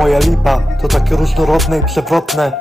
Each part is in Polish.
Moja lipa to takie różnorodne i przewrotne.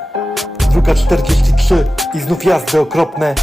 Druga 43 i znów jazdy okropne.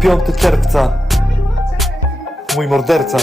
5 czerwca. Mój morderca.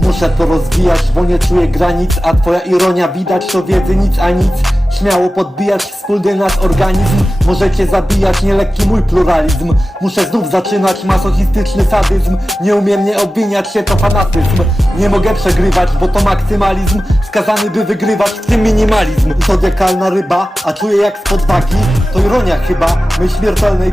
Muszę to rozwijać, bo nie czuję granic A twoja ironia widać to wiedzy nic a nic Śmiało podbijać wspólny nasz organizm. Możecie zabijać nielekki mój pluralizm. Muszę znów zaczynać masochistyczny sadyzm. Nie umiem mnie obwiniać się to fanatyzm. Nie mogę przegrywać, bo to maksymalizm. Skazany by wygrywać w tym minimalizm. Zodiakalna ryba, a czuję jak z podwagi To ironia chyba, mej śmiertelnej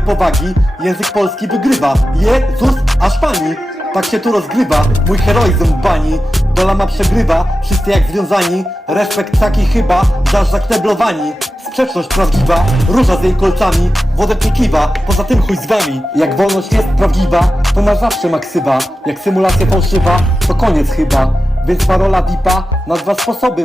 powagi. Język polski wygrywa. Jezus, aż pani tak się tu rozgrywa, mój heroizm bani. Dola ma przegrywa, wszyscy jak związani. Respekt taki chyba, aż zakneblowani. Sprzeczność prawdziwa, róża z jej kolcami. Wodek nie kiwa, poza tym chuj z wami. Jak wolność jest prawdziwa, to na zawsze maksywa Jak symulacja fałszywa, to koniec chyba. Więc parola VIPa na dwa sposoby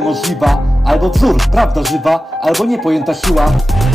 możliwa. Albo wzór, prawda żywa, albo niepojęta siła.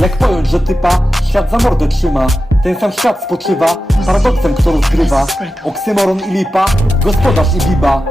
Jak pojąć, że typa świat za mordę trzyma Ten sam świat spoczywa, paradoksem kto rozgrywa. Oksymoron i lipa, gospodarz i biba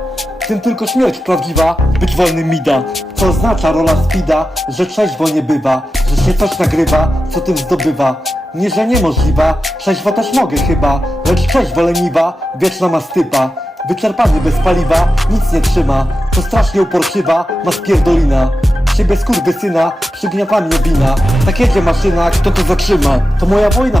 tym tylko śmierć prawdziwa, być wolnym mida. Co oznacza rola speeda, że trzeźwo nie bywa Że się coś nagrywa, co tym zdobywa. Nie, że niemożliwa, trzeźwo też mogę chyba Lecz trzeźwo leniwa, wieczna ma stypa. Wyczerpany bez paliwa, nic nie trzyma. To strasznie uporczywa, ma spierdolina Siebie skurwysyna, przygniata mnie wina. Tak jedzie maszyna, kto to zatrzyma? To moja wojna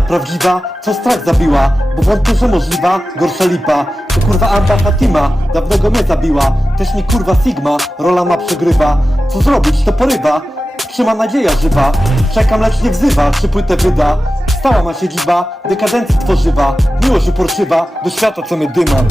prawdziwa, co strach zabiła? Bo wątpię, że możliwa, gorsza lipa. To kurwa Anta Fatima, dawnego mnie zabiła. Też mi kurwa Sigma, rola ma przegrywa. Co zrobić, to porywa. Trzyma nadzieja żywa. Czekam, lecz nie wzywa, czy płytę wyda. Stała ma siedziba, dekadencji tworzywa. Miłość uporczywa, do świata co mnie dyma.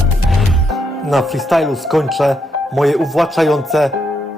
Na freestylu skończę moje uwłaczające,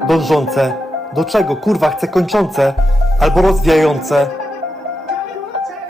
dążące. Do czego kurwa chcę kończące albo rozwijające.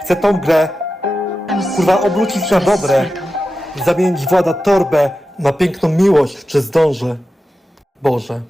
Chcę tą grę kurwa obrócić na dobre. Zamienić włada torbę na piękną miłość, czy zdążę. Boże.